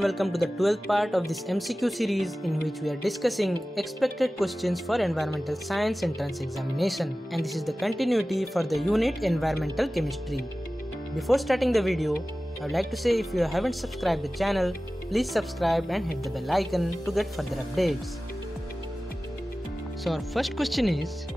welcome to the 12th part of this MCQ series in which we are discussing expected questions for environmental science entrance examination and this is the continuity for the unit environmental chemistry. Before starting the video, I would like to say if you haven't subscribed the channel, please subscribe and hit the bell icon to get further updates. So our first question is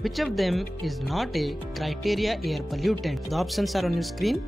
which of them is not a criteria air pollutant? The options are on your screen.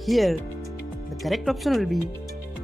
Here the correct option will be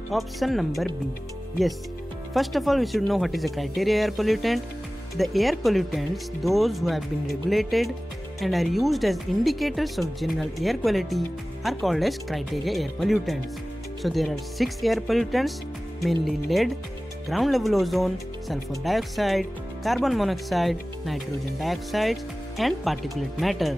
option number B. Yes, first of all, we should know what is a criteria air pollutant. The air pollutants, those who have been regulated and are used as indicators of general air quality, are called as criteria air pollutants. So, there are six air pollutants mainly lead, ground level ozone, sulfur dioxide, carbon monoxide, nitrogen dioxide, and particulate matter.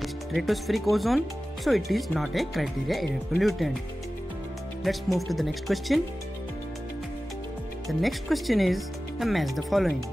Stratospheric ozone, so it is not a criteria air pollutant. Let's move to the next question. The next question is um, a match the following.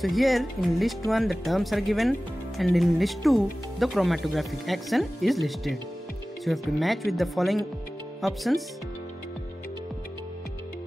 So here in list 1 the terms are given and in list 2 the chromatographic action is listed. So you have to match with the following options.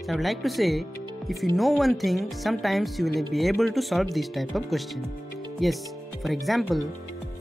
So I would like to say if you know one thing sometimes you will be able to solve this type of question. Yes, for example,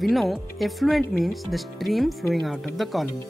we know effluent means the stream flowing out of the column.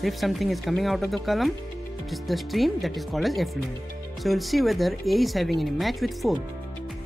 So if something is coming out of the column, it is the stream that is called as effluent. So we'll see whether A is having any match with 4.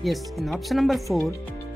Yes, in option number 4,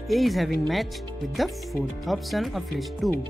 A is having match with the fourth option of list 2.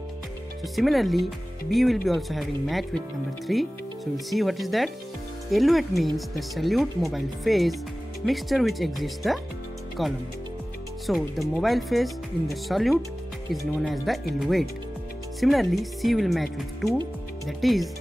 So similarly, B will be also having match with number 3. So we'll see what is that. Eluate means the solute mobile phase mixture which exits the column. So the mobile phase in the solute is known as the eluate. Similarly, C will match with 2 that is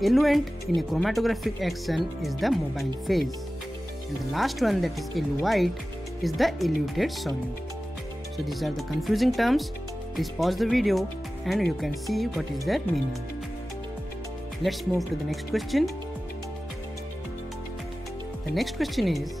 Eluent in a chromatographic action is the mobile phase. And the last one that is eluite is the eluted solute. So these are the confusing terms. Please pause the video and you can see what is their meaning. Let's move to the next question. The next question is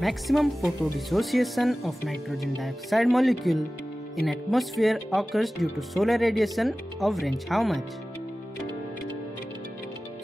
maximum photodissociation of nitrogen dioxide molecule in atmosphere occurs due to solar radiation of range how much?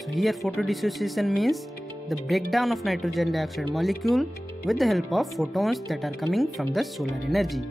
So here photodissociation means the breakdown of nitrogen dioxide molecule with the help of photons that are coming from the solar energy.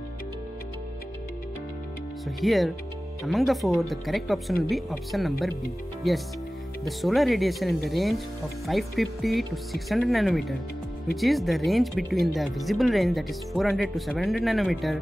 So here among the four the correct option will be option number B. Yes, the solar radiation in the range of 550 to 600 nanometer which is the range between the visible range that is 400 to 700 nanometer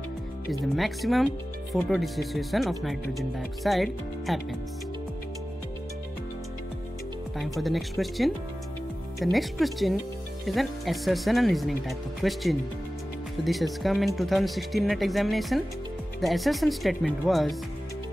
is the maximum photodissociation of nitrogen dioxide happens. Time for the next question. The next question is an assertion and reasoning type of question. So this has come in 2016 NET examination. The assertion statement was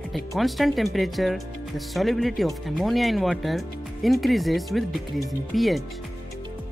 at a constant temperature the solubility of ammonia in water increases with decrease in pH.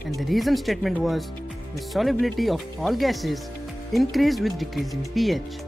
And the reason statement was the solubility of all gases increase with decrease in pH.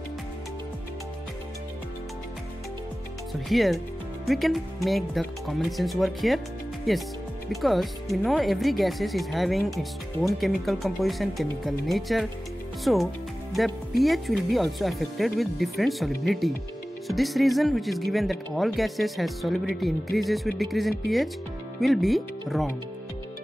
So here we can make the common sense work here Yes, because we know every gases is having its own chemical composition, chemical nature. So the pH will be also affected with different solubility. So this reason which is given that all gases has solubility increases with decrease in pH will be wrong.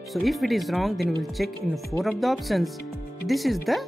So if it is wrong then we will check in four of the options. This is the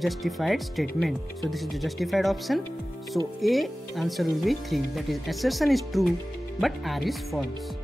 justified statement. So this is the justified option. So A answer will be 3 that is assertion is true but R is false.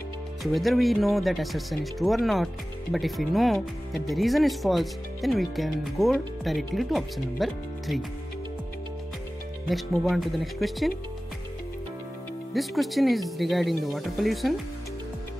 So whether we know that assertion is true or not, but if we know that the reason is false, then we can go directly to option number 3. Next move on to the next question. This question is regarding the water pollution.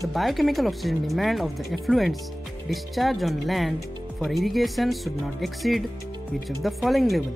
The biochemical oxygen demand of the effluents discharged on land for irrigation should not exceed which of the following level?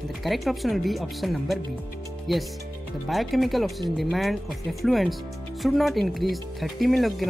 And the correct option will be option number B. Yes, the biochemical oxygen demand of effluents should not increase 30 mg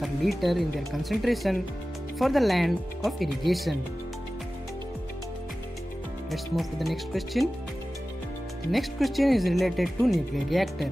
per liter in their concentration for the land of irrigation. Let's move to the next question. The next question is related to nuclear reactor.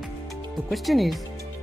The question is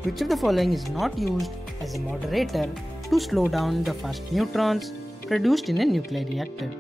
which of the following is not used as a moderator to slow down the fast neutrons produced in a nuclear reactor.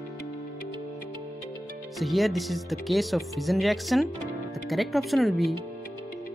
So here this is the case of fission reaction. The correct option will be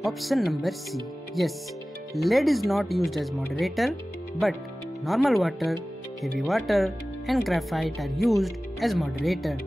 option number C. Yes, lead is not used as moderator but normal water, heavy water and graphite are used as moderator.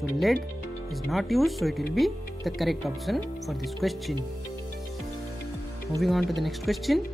So lead is not used so it will be the correct option for this question. Moving on to the next question.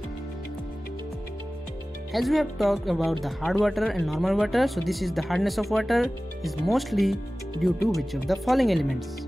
As we have talked about the hard water and normal water, so this is the hardness of water is mostly due to which of the following elements.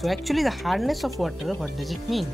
So actually the hardness of water, what does it mean?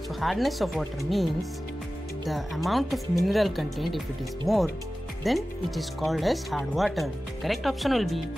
So hardness of water means the amount of mineral content if it is more then it is called as hard water. Correct option will be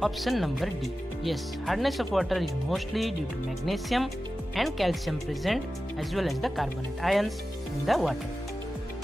option number D. Yes, hardness of water is mostly due to magnesium and calcium present as well as the carbonate ions in the water.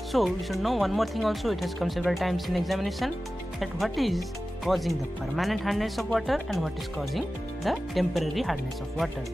So you should know one more thing also it has come several times in examination that what is causing the permanent hardness of water and what is causing the temporary hardness of water.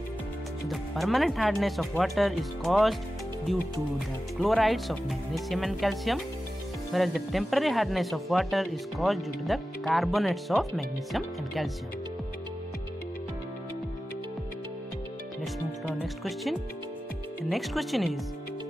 So the permanent hardness of water is caused due to the chlorides of magnesium and calcium whereas the temporary hardness of water is caused due to the carbonates of magnesium and calcium. Let's move to our next question. The next question is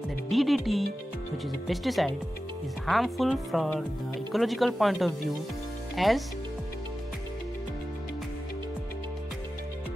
the DDT which is a pesticide is harmful from the ecological point of view as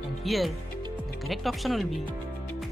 and Here, the correct option will be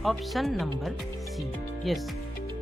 option number C. Yes,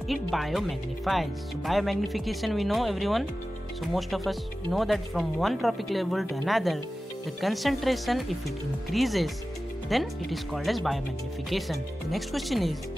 it biomagnifies. So, biomagnification we know everyone. So, most of us know that from one trophic level to another, the concentration, if it increases, then it is called as biomagnification. The next question is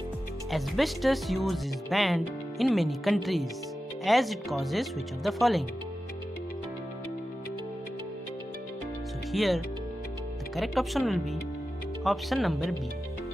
Asbestos use is banned in many countries as it causes which of the following? Here the correct option will be Option number B.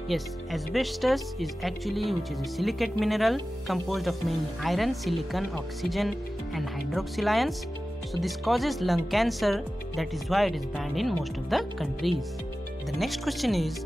Yes, asbestos is actually which is a silicate mineral composed of mainly iron, silicon, oxygen and hydroxyl ions. So this causes lung cancer that is why it is banned in most of the countries. The next question is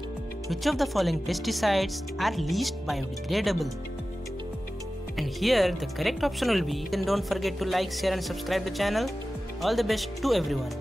which of the following pesticides are least biodegradable? And here the correct option will be then don't forget to like, share and subscribe the channel. All the best to everyone.